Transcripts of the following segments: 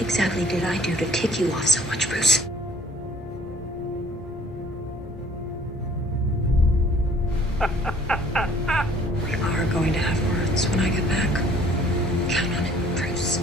exactly did I do to tick you off so much, Bruce? we are going to have words when I get back. Count on it, Bruce.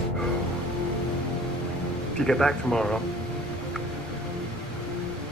If you get back tomorrow,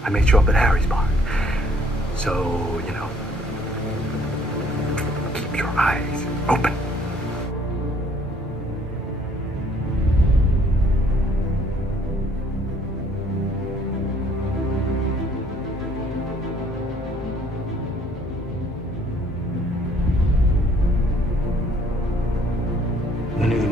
I may show up at Harry's bar. So, you know, keep your eyes open.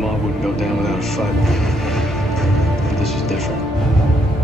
Mob wouldn't go down without a fight. But this is different.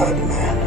The Batman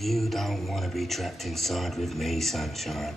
You don't want to be trapped inside with me, sunshine.